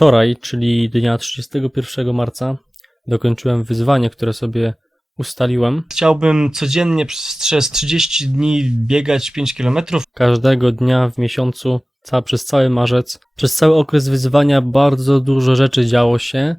Wczoraj, czyli dnia 31 marca, dokończyłem wyzwanie, które sobie ustaliłem. Chciałbym codziennie przez, przez 30 dni biegać 5 km. Każdego dnia w miesiącu, ca, przez cały marzec. Przez cały okres wyzwania bardzo dużo rzeczy działo się,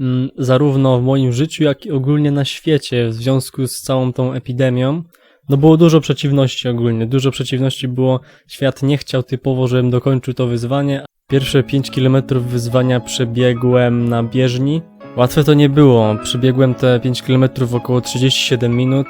mm, zarówno w moim życiu, jak i ogólnie na świecie w związku z całą tą epidemią. No było dużo przeciwności ogólnie, dużo przeciwności było. Świat nie chciał typowo, żebym dokończył to wyzwanie. Pierwsze 5 km wyzwania przebiegłem na bieżni. Łatwe to nie było. Przebiegłem te 5 km w około 37 minut,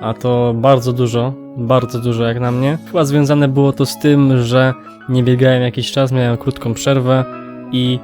a to bardzo dużo, bardzo dużo jak na mnie. Chyba związane było to z tym, że nie biegałem jakiś czas, miałem krótką przerwę i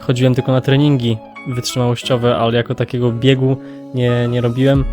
chodziłem tylko na treningi wytrzymałościowe, ale jako takiego biegu nie, nie robiłem.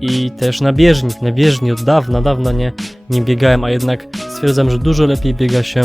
I też na bieżni, na bieżni od dawna, dawna nie, nie biegałem, a jednak stwierdzam, że dużo lepiej biega się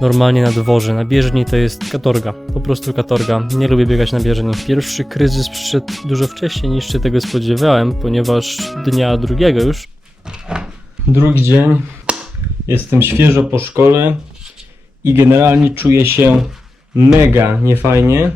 normalnie na dworze. Na bieżni to jest katorga, po prostu katorga. Nie lubię biegać na bieżni. Pierwszy kryzys przyszedł dużo wcześniej niż się tego spodziewałem, ponieważ dnia drugiego już. Drugi dzień. Jestem świeżo po szkole i generalnie czuję się mega niefajnie.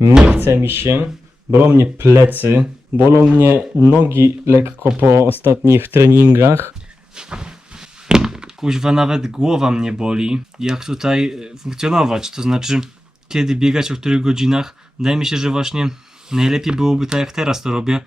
Nie chce mi się. Bolą mnie plecy, bolą mnie nogi lekko po ostatnich treningach. Kuźwa, nawet głowa mnie boli. Jak tutaj e, funkcjonować? To znaczy, kiedy biegać, o których godzinach? Wydaje mi się, że właśnie najlepiej byłoby tak jak teraz to robię.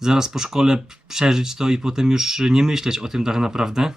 Zaraz po szkole przeżyć to i potem już nie myśleć o tym tak naprawdę.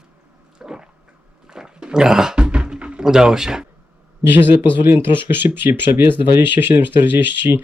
Ach, udało się. Dzisiaj sobie pozwoliłem troszkę szybciej przebiec, 27,40 y,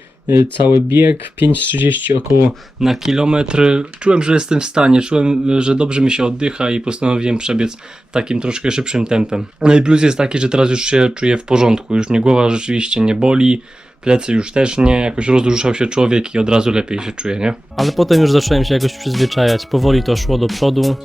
cały bieg, 5,30 około na kilometr. Czułem, że jestem w stanie, czułem, że dobrze mi się oddycha i postanowiłem przebiec takim troszkę szybszym tempem. No i plus jest taki, że teraz już się czuję w porządku, już mnie głowa rzeczywiście nie boli, plecy już też nie, jakoś rozruszał się człowiek i od razu lepiej się czuję, nie? Ale potem już zacząłem się jakoś przyzwyczajać, powoli to szło do przodu.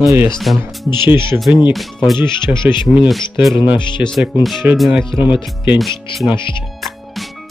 No i jestem. Dzisiejszy wynik 26 minut 14 sekund, średnia na kilometr 5,13.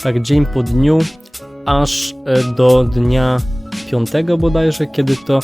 Tak dzień po dniu, aż e, do dnia 5 bodajże, kiedy to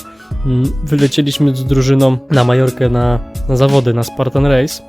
mm, wylecieliśmy z drużyną na Majorkę na, na zawody, na Spartan Race.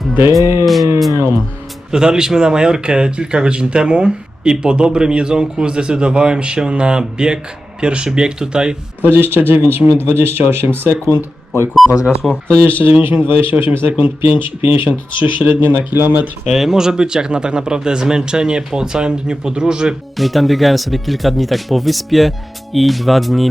Damn. Dotarliśmy na Majorkę kilka godzin temu i po dobrym jedzonku zdecydowałem się na bieg. Pierwszy bieg tutaj. 29 minut 28 sekund. Oj kurwa zgasło. 29 minut 28 sekund 5,53 średnie na kilometr. E, może być jak na tak naprawdę zmęczenie po całym dniu podróży. No i tam biegałem sobie kilka dni tak po wyspie i dwa dni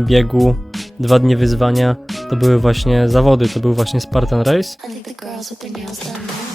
biegu, dwa dni wyzwania. To były właśnie zawody, to był właśnie Spartan Race. I think the girls with their nails done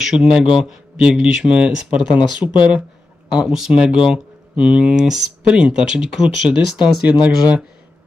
Siódmego biegliśmy Spartana Super, a ósmego mm, sprinta, czyli krótszy dystans, jednakże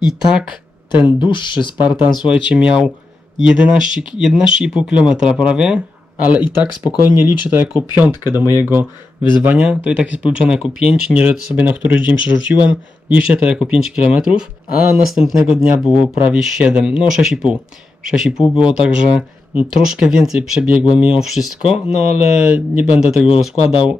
i tak ten dłuższy Spartan, słuchajcie, miał 11, ki- 11,5 km prawie, ale i tak spokojnie liczę to jako piątkę do mojego wyzwania. To i tak jest policzone jako 5, nie że to sobie na któryś dzień przerzuciłem. Liczę to jako 5 km, a następnego dnia było prawie 7, no 6,5. 6,5 było także troszkę więcej przebiegłem mimo wszystko, no ale nie będę tego rozkładał.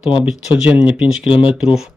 To ma być codziennie 5 km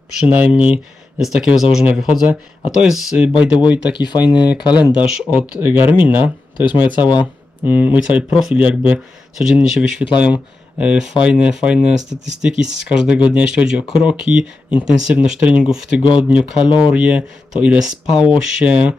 przynajmniej. Z takiego założenia wychodzę. A to jest y, by the way taki fajny kalendarz od Garmina. To jest moja cała, mm, mój cały profil jakby codziennie się wyświetlają e, fajne, fajne statystyki z każdego dnia, jeśli chodzi o kroki, intensywność treningów w tygodniu, kalorie, to ile spało się,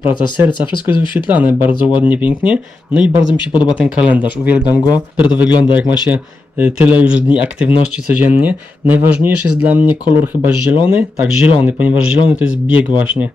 praca serca, wszystko jest wyświetlane bardzo ładnie, pięknie. No i bardzo mi się podoba ten kalendarz, uwielbiam go. Super to wygląda, jak ma się y, tyle już dni aktywności codziennie. Najważniejszy jest dla mnie kolor chyba zielony, tak, zielony, ponieważ zielony to jest bieg właśnie.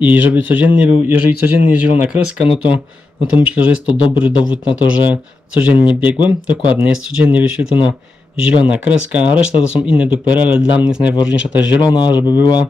I żeby codziennie był, jeżeli codziennie jest zielona kreska, no to, no to myślę, że jest to dobry dowód na to, że codziennie biegłem. Dokładnie, jest codziennie wyświetlona zielona kreska, a reszta to są inne duperele. Dla mnie jest najważniejsza ta zielona, żeby była.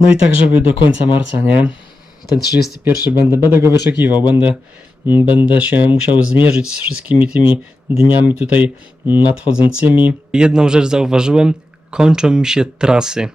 No i tak, żeby do końca marca, nie? Ten 31 będę, będę go wyczekiwał, będę, mm, będę się musiał zmierzyć z wszystkimi tymi dniami tutaj nadchodzącymi. Jedną rzecz zauważyłem, kończą mi się trasy.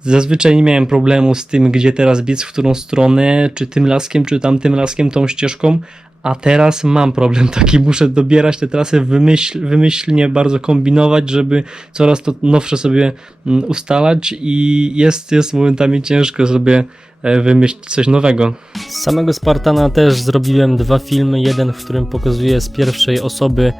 Zazwyczaj nie miałem problemu z tym, gdzie teraz biec, w którą stronę, czy tym laskiem, czy tamtym laskiem, tą ścieżką, A teraz mam problem taki, muszę dobierać te trasy wymyśl, wymyślnie bardzo kombinować, żeby coraz to nowsze sobie mm, ustalać i jest, jest momentami ciężko sobie wymyślić coś nowego. Z samego Spartana też zrobiłem dwa filmy, jeden w którym pokazuję z pierwszej osoby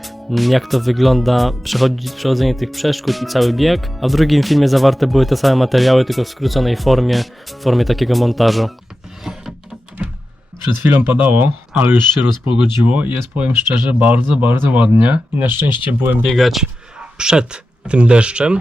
jak to wygląda przechodzenie tych przeszkód i cały bieg, a w drugim filmie zawarte były te same materiały, tylko w skróconej formie, w formie takiego montażu. Przed chwilą padało, ale już się rozpogodziło i jest, powiem szczerze, bardzo, bardzo ładnie. I na szczęście byłem biegać przed tym deszczem.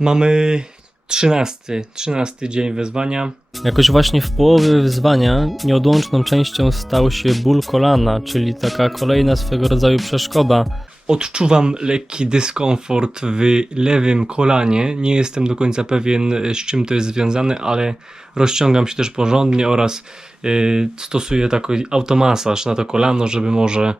Mamy 13, 13 dzień wyzwania. Jakoś właśnie w połowie wyzwania nieodłączną częścią stał się ból kolana, czyli taka kolejna swego rodzaju przeszkoda. Odczuwam lekki dyskomfort w lewym kolanie. Nie jestem do końca pewien z czym to jest związane, ale rozciągam się też porządnie oraz y, stosuję taki automasaż na to kolano, żeby może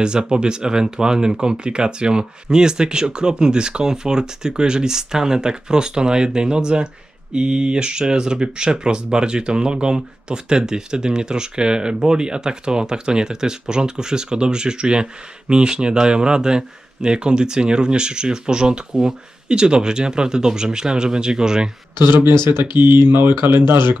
y, zapobiec ewentualnym komplikacjom. Nie jest to jakiś okropny dyskomfort, tylko jeżeli stanę tak prosto na jednej nodze i jeszcze zrobię przeprost bardziej tą nogą, to wtedy, wtedy mnie troszkę boli, a tak to, tak to nie, tak to jest w porządku, wszystko dobrze się czuję, mięśnie dają radę, y, kondycyjnie również się czuję w porządku, idzie dobrze, idzie naprawdę dobrze, myślałem, że będzie gorzej. To zrobiłem sobie taki mały kalendarzyk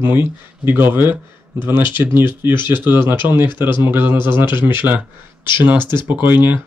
mój, bigowy, 12 dni już- jest tu zaznaczonych, teraz mogę zazna- zaznaczyć myślę 13 spokojnie.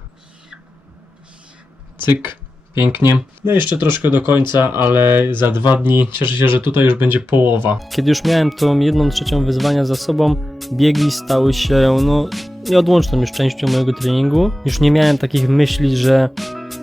Cyk, pięknie. No jeszcze troszkę do końca, ale za dwa dni cieszę się, że tutaj już będzie połowa. Kiedy już miałem tą jedną trzecią wyzwania za sobą, biegi stały się no nieodłączną już częścią mojego treningu. Już nie miałem takich myśli, że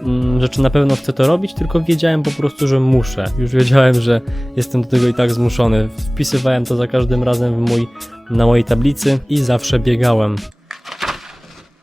mm, że czy na pewno chcę to robić, tylko wiedziałem po prostu, że muszę. Już wiedziałem, że jestem do tego i tak zmuszony. Wpisywałem to za każdym razem w mój, na mojej tablicy i zawsze biegałem.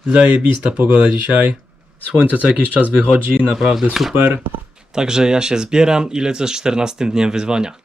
Zajebista pogoda dzisiaj. Słońce co jakiś czas wychodzi, naprawdę super. Także ja się zbieram i lecę z 14 dniem wyzwania.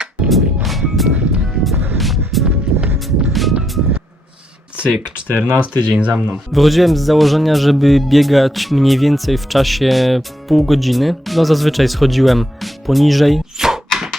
Cyk, 14 dzień za mną. Wychodziłem z założenia, żeby biegać mniej więcej w czasie pół godziny. No zazwyczaj schodziłem poniżej.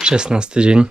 16 dzień.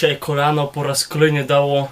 Dzisiaj kolano po raz kolejny dało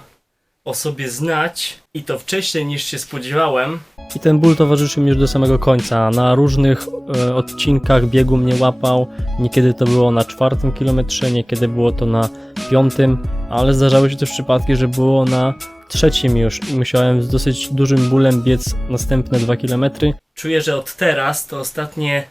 o sobie znać i to wcześniej niż się spodziewałem. I ten ból towarzyszył mi już do samego końca. Na różnych e, odcinkach biegu mnie łapał. Niekiedy to było na czwartym kilometrze, niekiedy było to na piątym, ale zdarzały się też przypadki, że było na trzecim już i musiałem z dosyć dużym bólem biec następne dwa kilometry. Czuję, że od teraz to ostatnie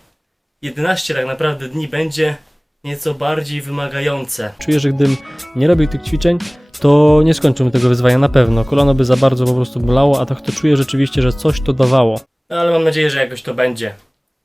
11 tak naprawdę dni będzie nieco bardziej wymagające. Czuję, że gdybym nie robił tych ćwiczeń, to nie skończyłbym tego wyzwania na pewno. Kolano by za bardzo po prostu bolało, a tak to czuję rzeczywiście, że coś to dawało. No, ale mam nadzieję, że jakoś to będzie.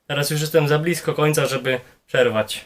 Teraz już jestem za blisko końca, żeby przerwać.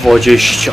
20.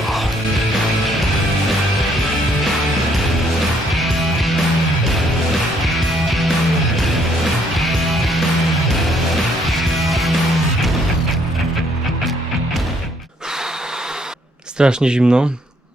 Strasznie zimno.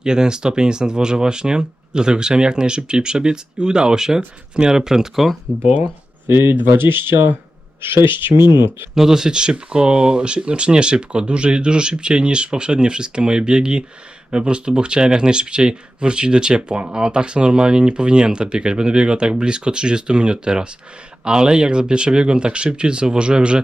Jeden stopień jest na dworze właśnie. Dlatego chciałem jak najszybciej przebiec i udało się w miarę prędko, bo w 26 minut. No dosyć szybko, szy, znaczy nie szybko, dużo, dużo szybciej niż poprzednie wszystkie moje biegi. Po prostu, bo chciałem jak najszybciej wrócić do ciepła, a tak to normalnie nie powinienem tak biegać. Będę biegał tak blisko 30 minut teraz. Ale jak za pierwsze biegłem tak szybciej, zauważyłem, że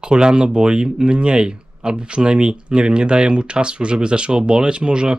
kolano boli mniej. Albo przynajmniej, nie wiem, nie daje mu czasu, żeby zaczęło boleć może.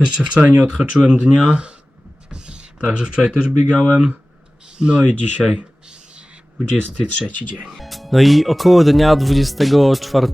Jeszcze wczoraj nie odhaczyłem dnia. Także wczoraj też biegałem. No i dzisiaj 23 dzień. No i około dnia 24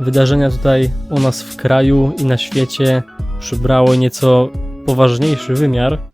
wydarzenia tutaj u nas w kraju i na świecie przybrało nieco poważniejszy wymiar.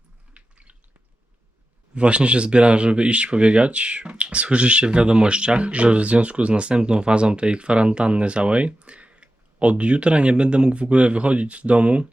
Właśnie się zbieram, żeby iść pobiegać. Słyszycie w wiadomościach, że w związku z następną fazą tej kwarantanny całej od jutra nie będę mógł w ogóle wychodzić z domu,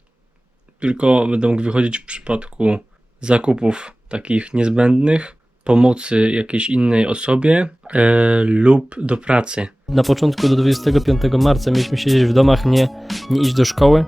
tylko będę mógł wychodzić w przypadku zakupów takich niezbędnych, pomocy jakiejś innej osobie e, lub do pracy. Na początku do 25 marca mieliśmy siedzieć w domach, nie, nie iść do szkoły,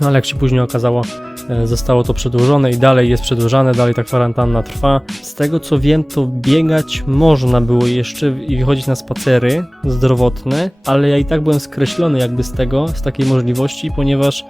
no ale jak się później okazało, e, zostało to przedłużone i dalej jest przedłużane, dalej ta kwarantanna trwa. Z tego co wiem, to biegać można było jeszcze i wychodzić na spacery zdrowotne, ale ja i tak byłem skreślony jakby z tego, z takiej możliwości, ponieważ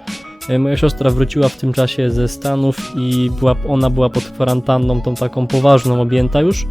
e, moja siostra wróciła w tym czasie ze Stanów i była, ona była pod kwarantanną, tą taką poważną, objęta już,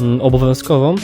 mm, obowiązkową.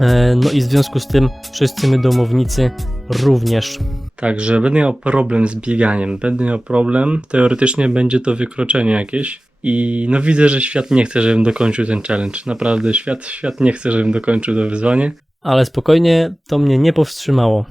E, No i w związku z tym wszyscy my domownicy również. Także będę miał problem z bieganiem, będę miał problem, teoretycznie będzie to wykroczenie jakieś. I no widzę, że świat nie chce, żebym dokończył ten challenge. Naprawdę, świat, świat nie chce, żebym dokończył to wyzwanie. Ale spokojnie, to mnie nie powstrzymało.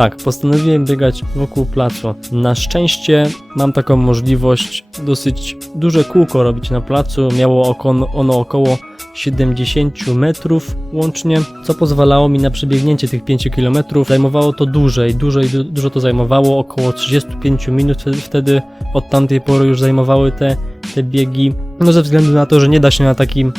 Tak, postanowiłem biegać wokół placu. Na szczęście mam taką możliwość dosyć duże kółko robić na placu. Miało ono około 70 metrów łącznie, co pozwalało mi na przebiegnięcie tych 5 km. Zajmowało to dłużej, dłużej, du- dużo to zajmowało, około 35 minut wtedy- od tamtej pory już zajmowały te, te biegi. No ze względu na to, że nie da się na takim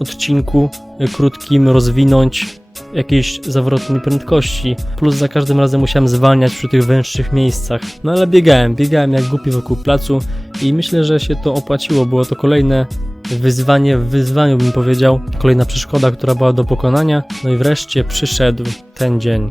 odcinku krótkim rozwinąć jakiejś zawrotnej prędkości, plus za każdym razem musiałem zwalniać przy tych węższych miejscach. No ale biegałem, biegałem jak głupi wokół placu i myślę, że się to opłaciło. Było to kolejne wyzwanie w wyzwaniu, bym powiedział. Kolejna przeszkoda, która była do pokonania. No i wreszcie przyszedł ten dzień.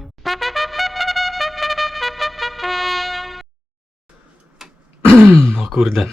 O kurde.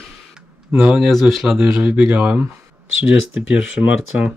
No, niezłe ślady już wybiegałem. 31 marca.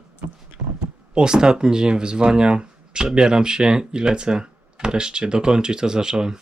Ostatni dzień wyzwania. Przebieram się i lecę wreszcie dokończyć co zacząłem.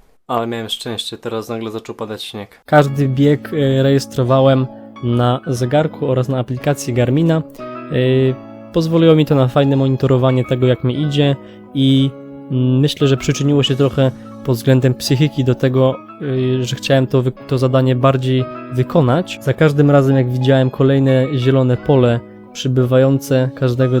Ale miałem szczęście, teraz nagle zaczął padać śnieg. Każdy bieg e, rejestrowałem na zegarku oraz na aplikacji Garmina. E, Pozwoliło mi to na fajne monitorowanie tego, jak mi idzie i myślę, że przyczyniło się trochę pod względem psychiki do tego, y, że chciałem to, to zadanie bardziej wykonać. Za każdym razem, jak widziałem kolejne zielone pole przybywające każdego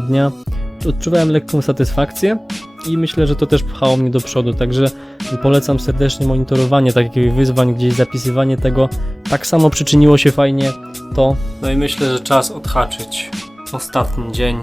dnia, odczuwałem lekką satysfakcję i myślę, że to też pchało mnie do przodu. Także polecam serdecznie monitorowanie takich wyzwań, gdzieś zapisywanie tego. Tak samo przyczyniło się fajnie to. No i myślę, że czas odhaczyć ostatni dzień.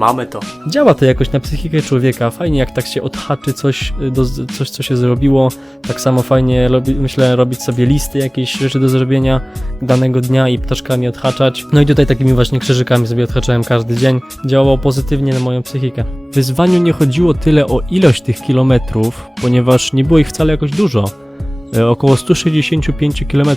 Mamy to. Działa to jakoś na psychikę człowieka. Fajnie, jak tak się odhaczy coś, y, do, coś co się zrobiło. Tak samo fajnie, robi, myślę, robić sobie listy jakieś rzeczy do zrobienia danego dnia i ptaszkami odhaczać. No i tutaj takimi właśnie krzyżykami sobie odhaczałem każdy dzień. Działało pozytywnie na moją psychikę. W wyzwaniu nie chodziło tyle o ilość tych kilometrów, ponieważ nie było ich wcale jakoś dużo. E, Około 165 km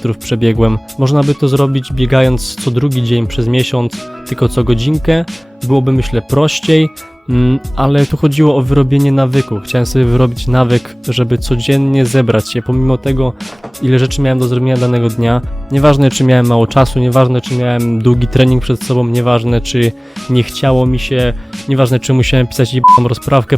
przebiegłem. Można by to zrobić biegając co drugi dzień przez miesiąc, tylko co godzinkę. Byłoby myślę prościej, mm, ale tu chodziło o wyrobienie nawyku. Chciałem sobie wyrobić nawyk, żeby codziennie zebrać się, pomimo tego, ile rzeczy miałem do zrobienia danego dnia. Nieważne, czy miałem mało czasu, nieważne, czy miałem długi trening przed sobą, nieważne, czy nie chciało mi się, nieważne, czy musiałem pisać rozprawkę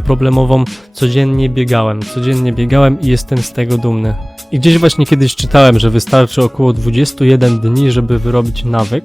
problemową. Codziennie biegałem, codziennie biegałem i jestem z tego dumny. I gdzieś właśnie kiedyś czytałem, że wystarczy około 21 dni, żeby wyrobić nawyk.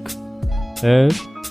E,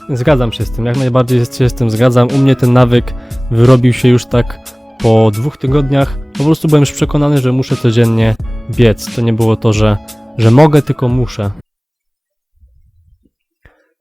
zgadzam się z tym, jak najbardziej się z tym zgadzam. U mnie ten nawyk wyrobił się już tak po dwóch tygodniach. Po prostu byłem już przekonany, że muszę codziennie biec. To nie było to, że, że mogę, tylko muszę.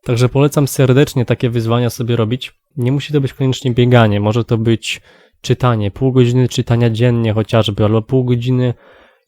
Także polecam serdecznie takie wyzwania sobie robić. Nie musi to być koniecznie bieganie, może to być czytanie, pół godziny czytania dziennie chociażby, albo pół godziny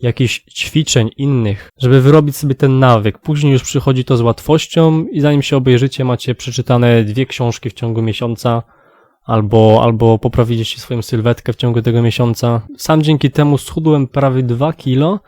jakichś ćwiczeń innych, żeby wyrobić sobie ten nawyk. Później już przychodzi to z łatwością i zanim się obejrzycie, macie przeczytane dwie książki w ciągu miesiąca, albo, albo poprawicie swoją sylwetkę w ciągu tego miesiąca. Sam dzięki temu schudłem prawie 2 kilo,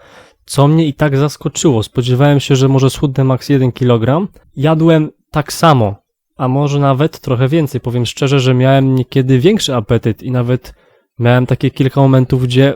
co mnie i tak zaskoczyło. Spodziewałem się, że może schudnę maks 1 kg. Jadłem tak samo, a może nawet trochę więcej. Powiem szczerze, że miałem niekiedy większy apetyt i nawet miałem takie kilka momentów, gdzie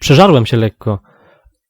przeżarłem się lekko.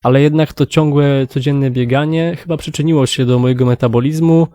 Ale jednak to ciągłe, codzienne bieganie chyba przyczyniło się do mojego metabolizmu.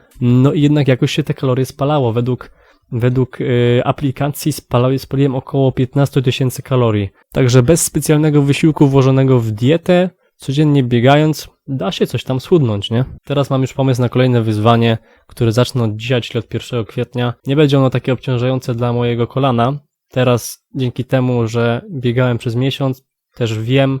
No i jednak jakoś się te kalorie spalało. Według, według y, aplikacji spalałem, spaliłem około 15 tysięcy kalorii. Także bez specjalnego wysiłku włożonego w dietę, codziennie biegając, da się coś tam schudnąć, nie? Teraz mam już pomysł na kolejne wyzwanie, które zacznę od dzisiaj, czyli od 1 kwietnia. Nie będzie ono takie obciążające dla mojego kolana. Teraz dzięki temu, że biegałem przez miesiąc, też wiem,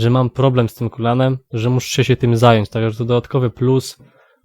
że mam problem z tym kolanem, że muszę się tym zająć. Także to dodatkowy plus,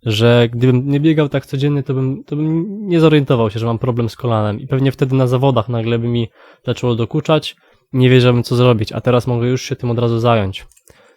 że gdybym nie biegał tak codziennie, to bym, to bym nie zorientował się, że mam problem z kolanem. I pewnie wtedy na zawodach nagle by mi zaczęło dokuczać, nie wiedziałbym co zrobić, a teraz mogę już się tym od razu zająć.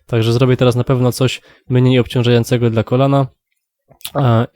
Także zrobię teraz na pewno coś mniej obciążającego dla kolana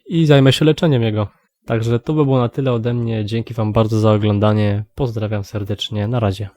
i zajmę się leczeniem jego. Także to by było na tyle ode mnie. Dzięki Wam bardzo za oglądanie. Pozdrawiam serdecznie. Na razie.